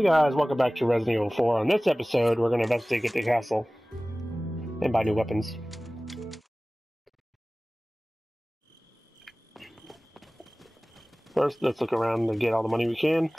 Hey guys, welcome back to Resident Evil 4. On this episode, we're going to investigate the castle and buy new weapons. First, let's look around and get all the money we can.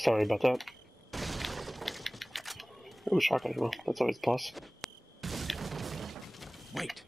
Sorry about that. Oh, shotgun ammo. That's always a plus. Wait.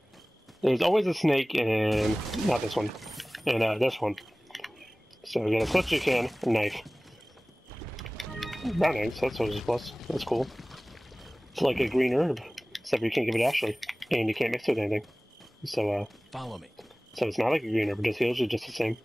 There's always a snake in not this one, and uh, this one. So get as close as you can, a knife. Brown eggs, that's always a plus. That's cool. It's like a green herb, except you can't give it Ashley, and you can't mix it with anything. So uh, Follow me. so it's not like a green herb, it just heals you just the same.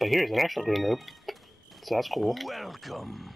But here's an actual green herb, so that's cool. Welcome.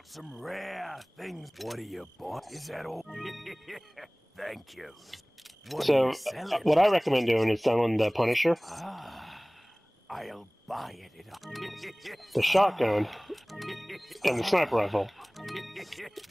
Got some rare things. What are you buy? Is that all? Thank you. What So you uh, what I recommend doing is selling the Punisher, Ah, I'll buy it. the shotgun, and the sniper rifle,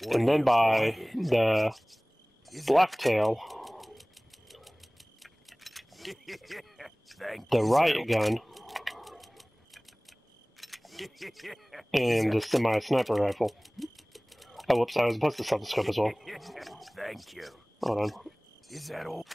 What and then buy the Blacktail, Thank the riot gun, and the semi sniper rifle. Oh, whoops! I was supposed to sell the scope as well. Thank you. Hold on. Is that all?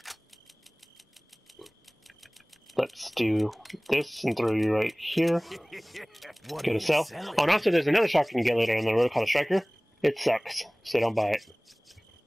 Let's do this and throw you right here. Go to sell. Oh, and also there's another shotgun you can get later on the road called a Striker. It sucks, so don't buy it.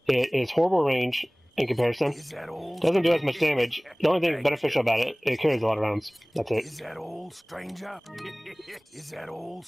It is horrible range in comparison. Is that all? Doesn't do as much damage. The only thing beneficial about it, it carries a lot of rounds. That's it. Is that all, stranger? Is that all?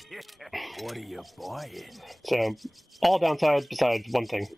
what are you buying? So, all downsides besides one thing.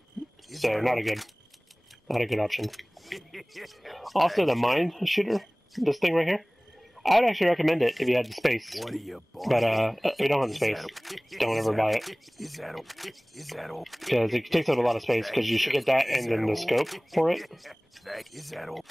So, not a good, not a good option. Also, the mine shooter, this thing right here, I'd actually recommend it if you had the space. What are you buying? But uh, if you don't have the space, that- don't ever buy it. Is that all? Is that all? because it takes up a lot of space. Because you should get that and then the scope for it. Is that all?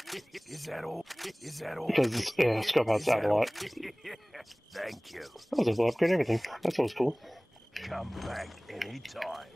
Is that all? Is that all? Because yeah, scope helps out a lot. Thank you. I was able to upgrade everything. That's what was cool. Come back anytime.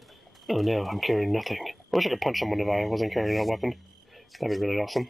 Oh no, I'm carrying nothing. I wish I could punch someone if I wasn't carrying a weapon. That'd be really awesome.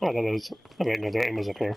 Oh, I thought that was. Oh, wait, no, their aim was up here.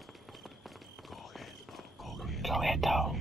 Go ahead, though.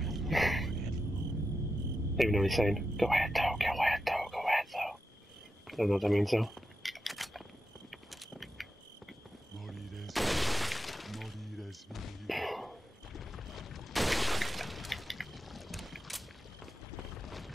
Even though he's saying, go ahead, though, go ahead, though, go ahead, though. I don't know what that means, though.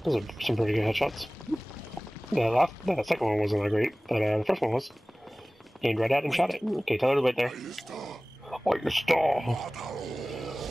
Those are some pretty good headshots. The last, the second one wasn't that great, but uh, the first one was. Aimed right at and shot it. Okay, tell her to wait there. Ahí está.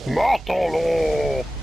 Mátalo. Follow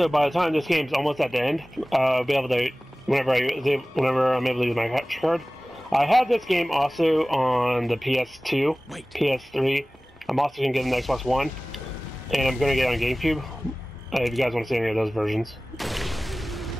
Also, by the time this game's almost at the end, uh, I'll be able to, whenever I, whenever I'm able to use my capture card. I have this game also on the PS2, Wait. PS3. I'm also gonna get an Xbox One, and I'm gonna get it on GameCube. Uh, if you guys want to see any of those versions,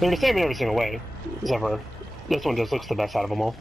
they're the same in every single way, except for this one just looks the best out of them all.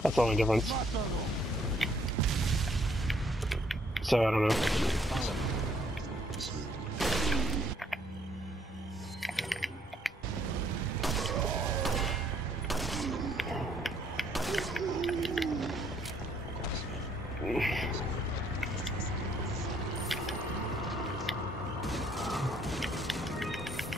That's the only difference. So I don't know.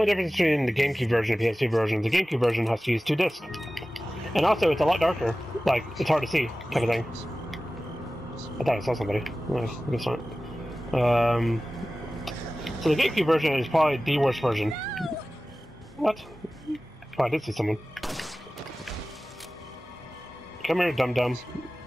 Only difference between the GameCube version and PS2 version, the GameCube version has to use two discs. And also, it's a lot darker. Like, it's hard to see, kind of thing. I thought I saw somebody. No, I guess not. Um, so the GameCube version is probably the worst version. What? Oh, I did see someone. Come here, dum dum.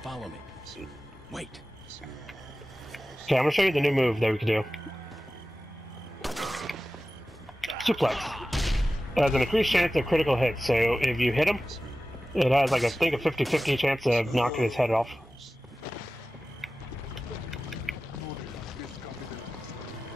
Follow me. Wait. Okay, I'm gonna show you the new move that we can do. Suplex. It has an increased chance of critical hits, so if you hit him, it has like I think a 50-50 chance of knocking his head off.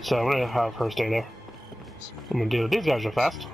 So I'm gonna have her stay there. I'm gonna deal with these guys real fast.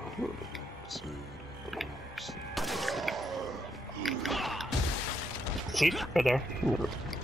See, right there.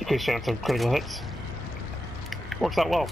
Increased chance of critical hits. Works out well.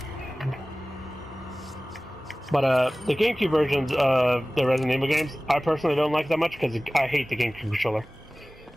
But uh, the GameCube versions of the Resident Evil games, I personally don't like that much because I hate the GameCube controller.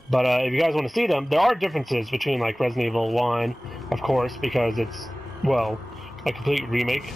But uh, if you guys want to see them, there are differences between like Resident Evil 1, of course, because it's, well, a complete remake.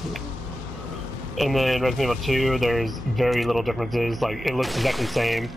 And then Resident Evil 2, there's very little differences. Like, it looks exactly the same.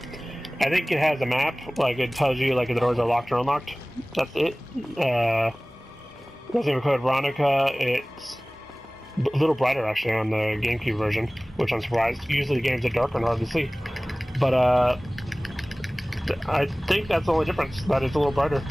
I think it has a map, like, it tells you, like, if the doors are locked or unlocked. That's it. Uh, Resident Evil Code Veronica, it's a little brighter, actually, on the GameCube version, which I'm surprised. Usually the games are darker and hard to see. But, uh, I think that's the only difference, that it's a little brighter.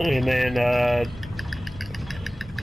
And then, uh,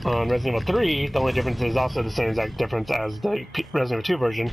on Resident Evil 3, the only difference is also the same exact difference as the Resident Evil 2 version.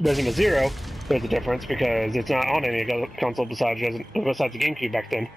Resident Evil 0, there's a difference because it's not on any console besides Resident, besides the GameCube back then.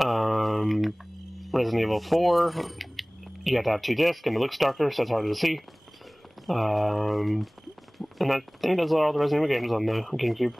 Um, Resident Evil 4, you have to have two discs and it looks darker, so it's harder to see. Um, and I think those are all the Resident Evil games on the GameCube.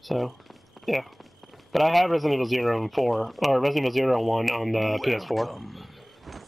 So, yeah. But I have Resident Evil 0 and 4, or Resident Evil 0 and 1 on the PS4.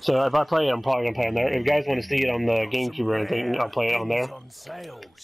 So if I play it, I'm probably gonna play on there. If you guys want to see it on the GameCube or anything, I'll play it on there.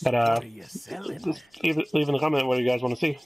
But uh, What are you selling? just leave, it- leave in the comment what you guys want to see.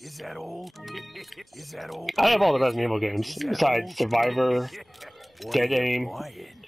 Is that all? Is that all? I have all the Resident Evil games besides? Survivor Dead Aim.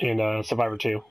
and uh, Survivor 2.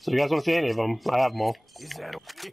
So if you guys want to see any of them, I have them all. Is that all?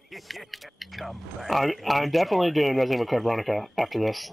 Come back. I'm, I'm definitely doing Resident Evil Code Veronica after this.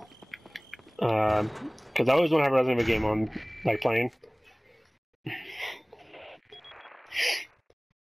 Because I always want to have a Resident Evil game on, like, playing.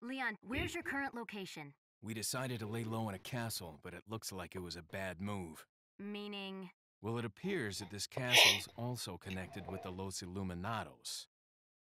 Leon, where's your current location? We decided to lay low in a castle, but it looks like it was a bad move. Meaning, Well, it appears that this castle's also connected with the Los Iluminados.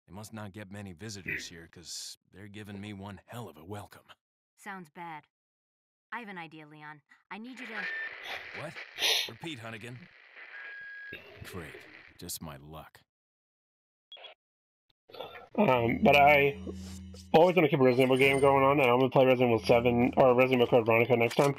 They must not get many visitors here, because they're giving me one hell of a welcome. sounds bad. I have an idea, Leon. I need you to. What? Repeat, Hunnigan. Great. Just my luck. Um, but I always want to keep a Resident Evil game going on, and I'm going to play Resident Evil 7 or Resident Evil Code Veronica next time.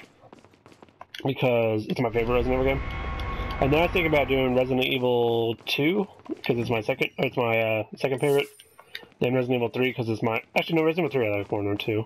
Because it's my favorite Resident Evil game. And then I think about doing Resident Evil 2, because it's my second, it's my uh, second favorite. Then Resident Evil 3, because it's my, actually no, Resident Evil 3 I like more than 2.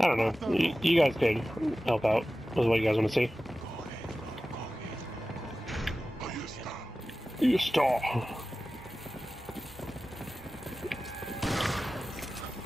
I don't know, you, you guys could help out with what you guys want to see. You stop.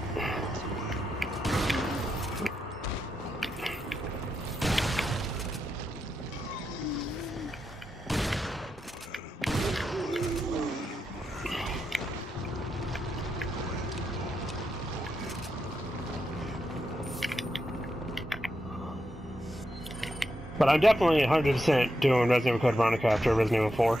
But I'm definitely 100% doing Resident Evil Code Veronica after Resident Evil 4.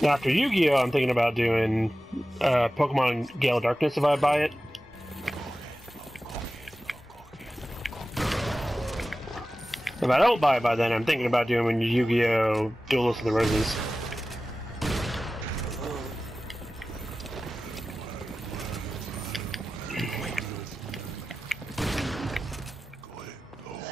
Now, after Yu-Gi-Oh, I'm thinking about doing uh, Pokemon Gale Darkness if I buy it. If I don't buy it by then, I'm thinking about doing Yu-Gi-Oh! Duelist of the Roses.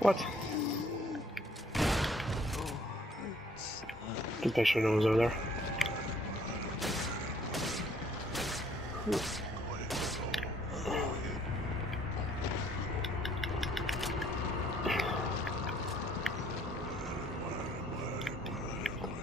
What? No one's over there.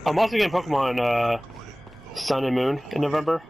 I'm also getting Pokemon uh, Sun and Moon in November.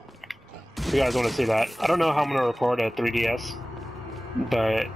If you guys want to see that. I don't know how I'm going to record a 3DS, but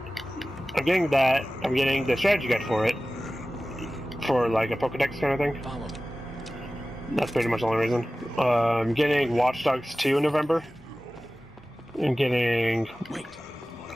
I'm getting that. I'm getting the strategy guide for it. For like a Pokedex kind of thing. That's pretty much the only reason. Uh, I'm getting Watch Dogs 2 in November. I'm getting. Wait.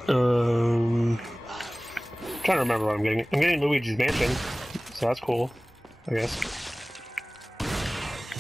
Um. trying to remember what I'm getting. I'm getting Luigi's Mansion, so that's cool, I guess.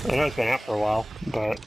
I know it's been out for a while, but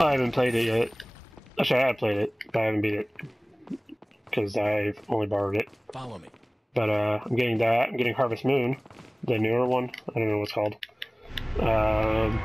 I haven't played it yet. Actually, I have played it, but I haven't beat it because I've only borrowed it. Follow me. But uh, I'm getting that. I'm getting Harvest Moon, the newer one. I don't know what it's called. Um,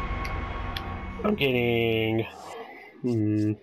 I'm getting. Hmm.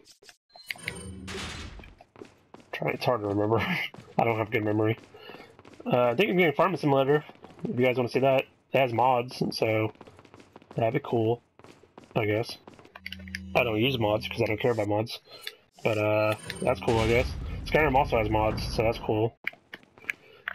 Try. It's hard to remember. I don't have good memory. Uh, I think I'm getting Farming Simulator. If you guys want to see that, it has mods, so that'd be cool. I guess. I don't use mods because I don't care about mods. But uh, that's cool, I guess. Skyrim also has mods, so that's cool.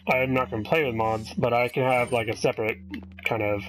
I'm not going to play with mods, but I can have like a separate kind of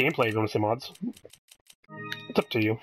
gameplay you want to see mods. It's up to you.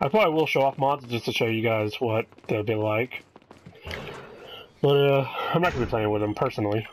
I probably will show off mods just to show you guys what they'll be like. But uh, I'm not going to be playing with them personally.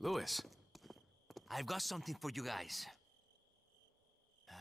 Luis. I've got something for you guys. Uh,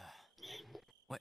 what?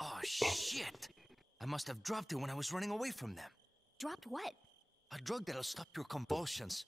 Oh, shit! I must have dropped it when I was running away from them. Dropped what? A drug that'll stop your convulsions.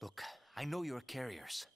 Look, I know you're carriers.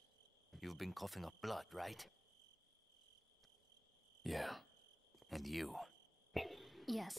You've been coughing up blood, right? Yeah. And you. Yes.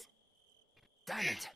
Damn it!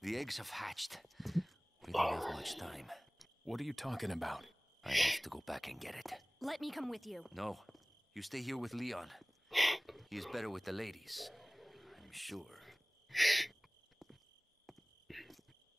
The eggs have hatched. We don't have much time. What are you talking about? I have to go back and get it. Let me come with you. No, you stay here with Leon. He's better with the ladies. I'm sure.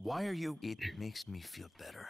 Why are you... It makes me feel better.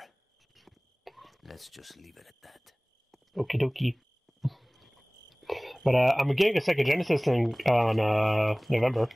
Let's just leave it at that. Okie dokie. But uh, I'm getting a Sega Genesis thing on uh, November.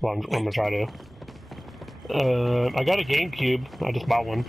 Well, I'm, I'm gonna try to. Uh, I got a GameCube. I just bought one.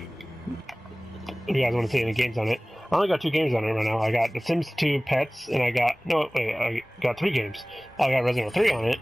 If you guys want to see any games on it, I only got two games on it right now. I got The Sims 2 Pets, and I got no wait, I got three games. I got Resident Evil 3 on it,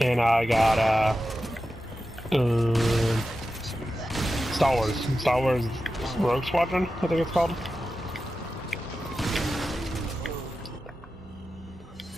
and I got uh, uh, Star Wars, Star Wars Rogue Squadron, I think it's called.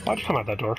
Why'd you come out that door?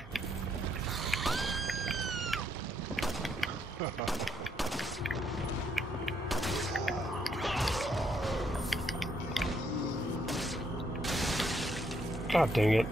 God dang it.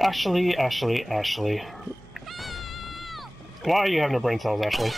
Ashley, Ashley, Ashley. Why are you having no brain cells, Ashley?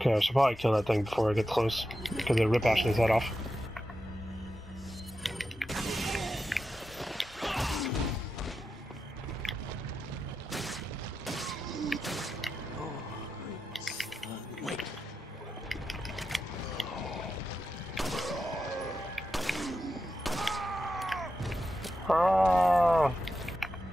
Okay, I should probably kill that thing before I get close, because it'll rip Ashley's head off.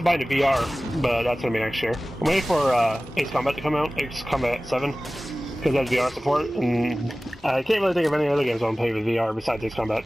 Also buying a VR, but that's gonna be next year. I'm waiting for uh, Ace Combat to come out, Ace Combat 7, because that's VR support, and I can't really think of any other games I'm playing with VR besides Ace Combat.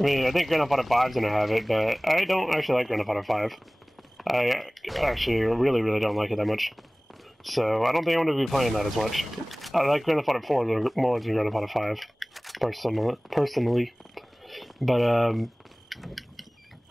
I mean, I think Grand Theft Auto 5 is gonna have it, but I don't actually like Grand Theft Auto 5. I actually really, really don't like it that much. So I don't think I'm gonna be playing that as much. I like Grand Theft Auto 4 more than Grand Theft Auto 5, personally. personally. But um,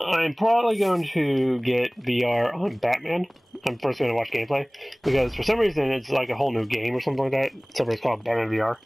I'm probably going to get VR on Batman. I'm first going to watch gameplay because for some reason it's like a whole new game or something like that. Except it's called Batman VR.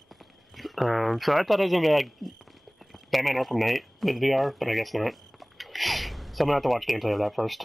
Um, so I thought it was gonna be like Batman Arkham Knight with VR, but I guess not. So I'm gonna have to watch gameplay of that first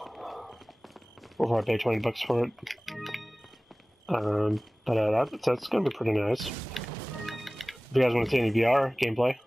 before I pay 20 bucks for it. Um, but uh, that, that's gonna be pretty nice. If you guys want to see any VR gameplay,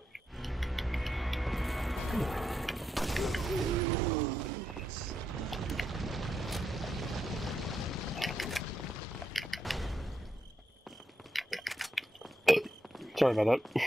Sorry about that.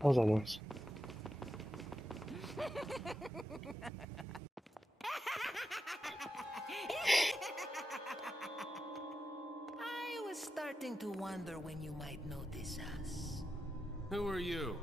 What that noise? Starting to wonder when you might notice us. Who are you?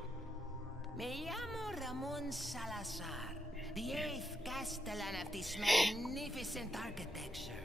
Me llamo Ramon Salazar, the eighth Castellan of this magnificent architecture.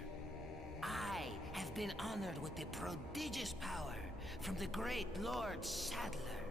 I have been honored with the prodigious power from the great Lord Sadler.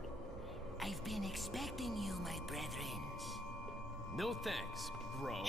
I've been expecting you, my brethren. No thanks, bro.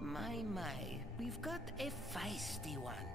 My, my, we've got a feisty one.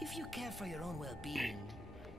If you care for your own well-being,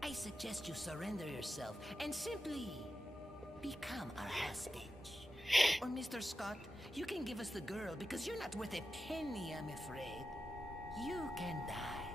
I suggest you surrender yourself and simply become our hostage. Or Mr. Scott, you can give us the girl because you're not worth a penny, I'm afraid. You can die.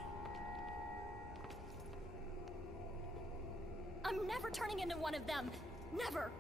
I'm never turning into one of them. Never.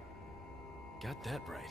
Got that right.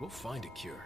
We'll find a cure.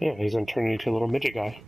Yeah, he's gonna turn into a little midget guy.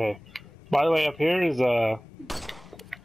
Okay. By the way, up here is uh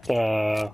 the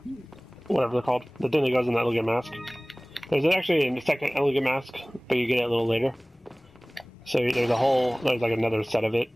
whatever they're called, the thing that goes in that elegant mask. There's actually a second elegant mask, but you get it a little later. So there's a whole there's like another set of it.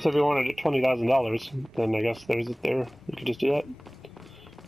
So if you wanted it twenty thousand dollars, then I guess there's it there. You could just do that.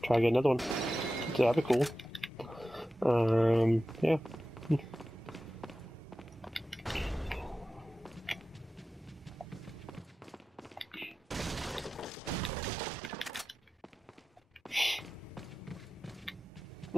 Try to get another one. So that'd be cool. Um, yeah.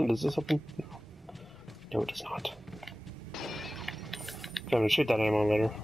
Does this open? No. It does not. I'm gonna shoot that ammo later.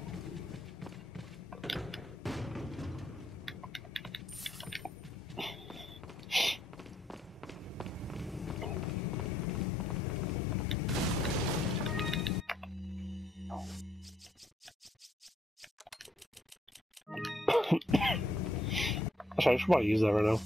Actually, I should probably use that right now.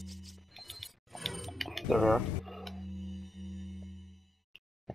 There we are.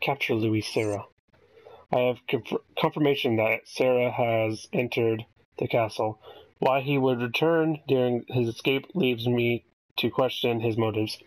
Capture Luis Sera. I have conf- confirmation that Sera has entered the castle. Why he would return during his escape leaves me to question his motives.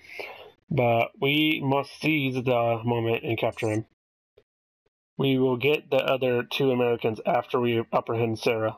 But we must seize the moment and capture him. We will get the other two Americans after we apprehend Sera.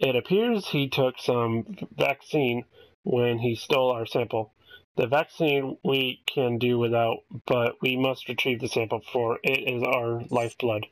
It appears he took some vaccine when he stole our sample. The vaccine we can do without, but we must retrieve the sample for it is our lifeblood.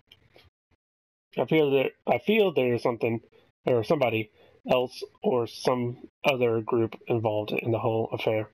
I feel that I feel there is something or somebody else or some other group involved in the whole affair.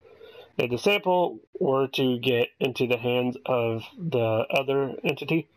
If the sample were to get into the hands of the other entity,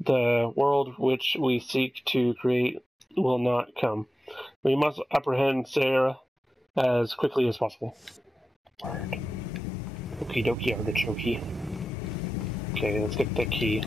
the world which we seek to create will not come. We must apprehend Sera as quickly as possible. Word. Okie dokie artichoke. Okay, let's get the key.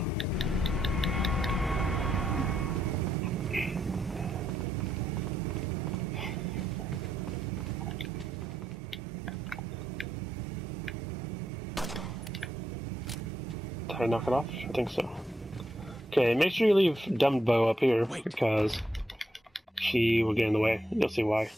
Did I knock it off? I think so. Okay, make sure you leave Dumbo up here because she will get in the way. You'll see why.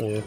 Oh, yeah.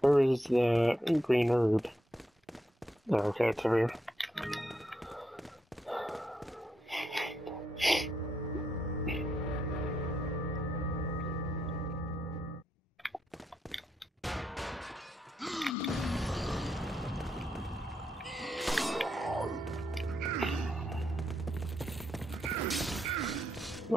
Where is the green herb? Oh, okay, it's over here.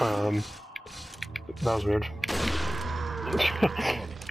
Um, that was weird.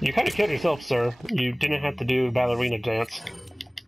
you kind of killed yourself, sir. You didn't have to do ballerina dance.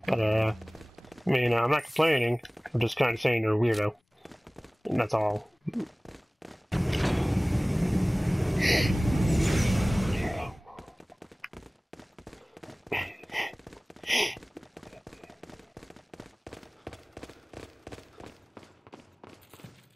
But, uh, I mean, I'm not complaining. I'm just kind of saying you're a weirdo. And that's all.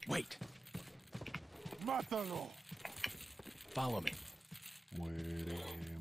Wait, Mátalo. follow me.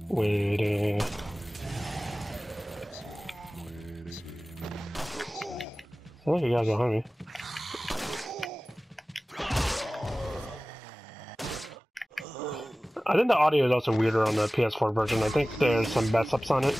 Wait, uh... I think you guys behind me. I think the audio is also weirder on the PS4 version. I think there's some mess ups on it.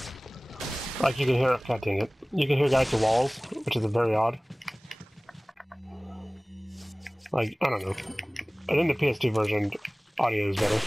Like you can hear, god dang it, you can hear guys to walls, which is very odd. Like I don't know. I think the PS2 version audio is better.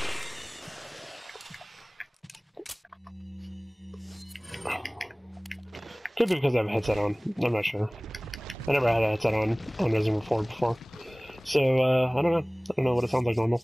Could be because I have a headset on. I'm not sure. I never had a headset on on Resident Evil 4 before, so uh, I don't know. I don't know what it sounds like normal.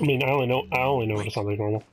I mean, I only know I only know what it sounds like normal.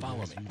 Follow me.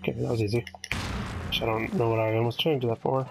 Okay, that was easy. I don't know what I almost changed that for.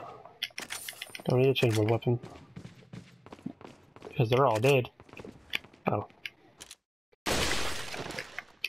Don't need to change my weapon. Because they're all dead. Oh.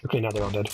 Okay, now they're all dead.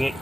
It.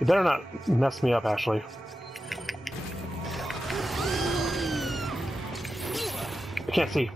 You better not mess me up, Ashley. I can't see.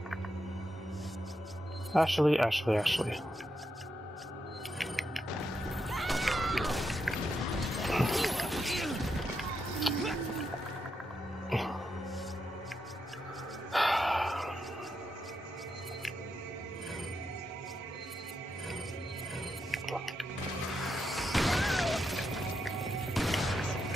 Ashley, Ashley, Ashley.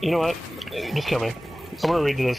You know what? Just kill me. I'm gonna read to this.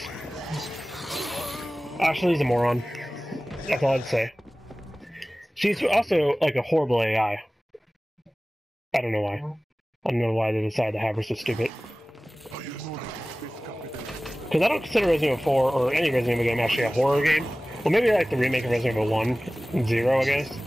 Ashley's a moron. That's all I'd say. She's also like a horrible AI. I don't know why. I don't know why they decided to have her so stupid. Because I don't consider Resident Evil 4 or any Resident Evil game actually a horror game. Well, maybe like the remake of Resident Evil 1 and 0, I guess.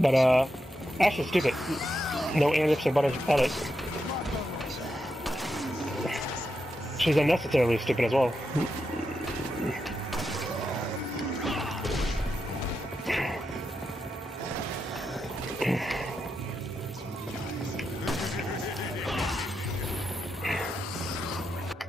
But, uh, Ashley's stupid. No antics or butters about it. She's unnecessarily stupid as well.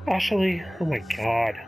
Ashley, oh my god.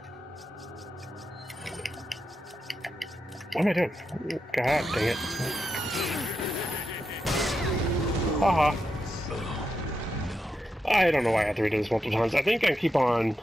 What am I doing? God dang it. Haha. I don't know why I have to redo this multiple times. I think I keep on...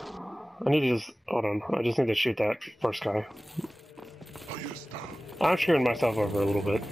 I need to just... Hold on. I just need to shoot that first guy. I'm screwing myself over a little bit.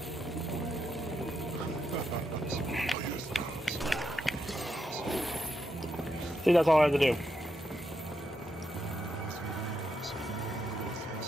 See, that's all I have to do.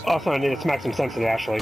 Also, I need to smack some sense into Ashley.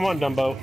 Come on, Dumbo.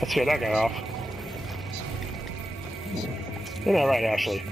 Let's get that guy off. You're not right, Ashley?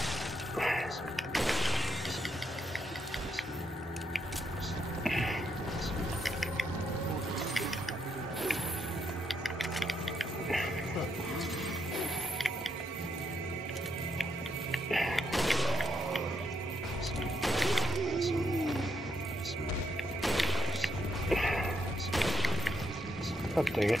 Dang it.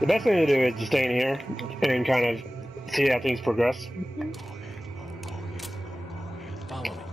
The best thing to do is to stay in here and kind of see how things progress. Follow me.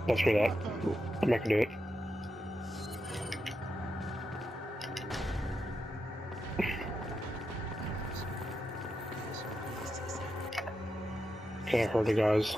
No, screw that. I'm not gonna do it. I heard the guys.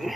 So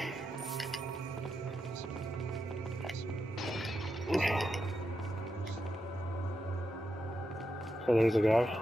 there's a guy.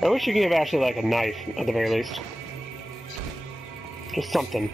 I wish you could give Ashley like a knife at the very least. Just something.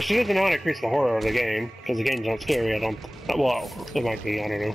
She doesn't want to increase the horror of the game, because the game's not scary, I don't... Well, it might be, I don't know.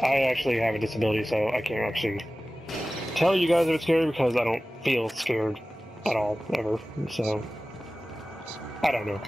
I actually have a disability, so I can't actually tell you guys if it's scary because I don't feel scared at all, ever. So, I don't know.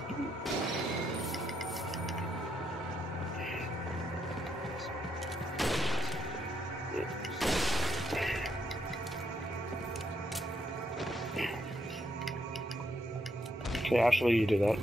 Okay, Ashley, you do that.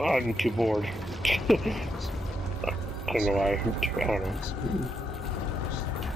I'm too bored. I don't know why. I don't know.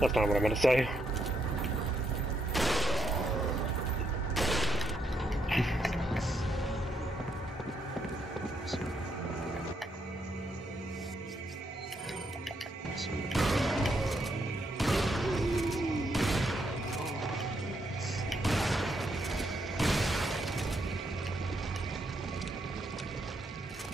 That's not what I meant to say.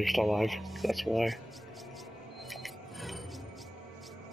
You're still alive. That's why.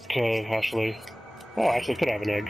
Okay, Ashley. Oh, I actually could have an egg.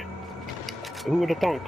Who would have thunk?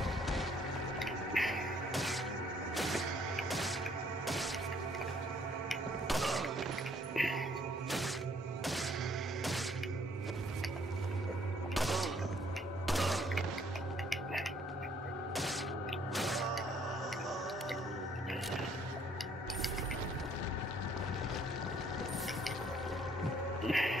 Yeah.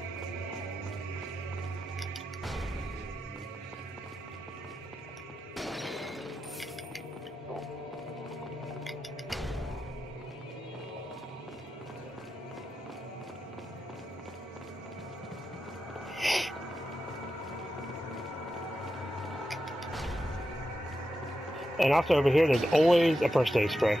And also over here, there's always a first aid spray.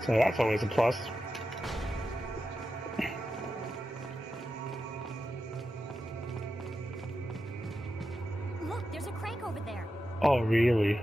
So that's always a plus. Look, there's a crank over there. Oh, really?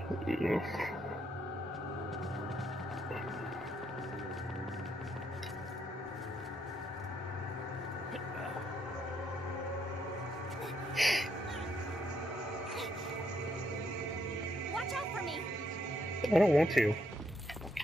I don't want to,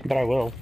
but I will.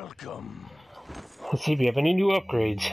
Welcome. Let's see if we have any new upgrades.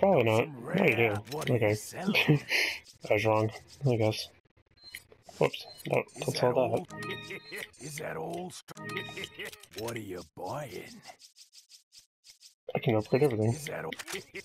Probably not. No, you do. rare- What are you Okay. I was wrong, I guess. Whoops. No, Is that. all? Is that st- what are you buying? I can upgrade everything. Is that?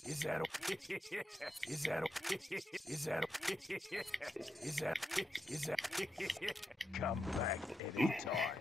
Is that? Is that? Is that? Is that is that Come back anytime.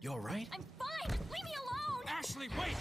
You alright? I'm fine! Leave me alone! Ashley, wait!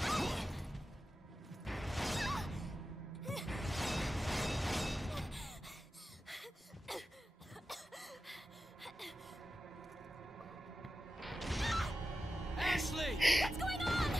Ashley! What's going on?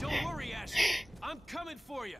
Don't worry, Ashley. I'm coming for you.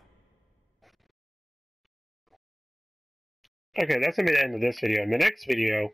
Okay, that's gonna be the end of this video. In the next video,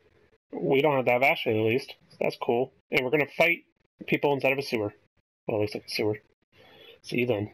we don't have to have Ashley at least. So that's cool. And we're gonna fight people inside of a sewer. Well, it looks like a sewer. See you then.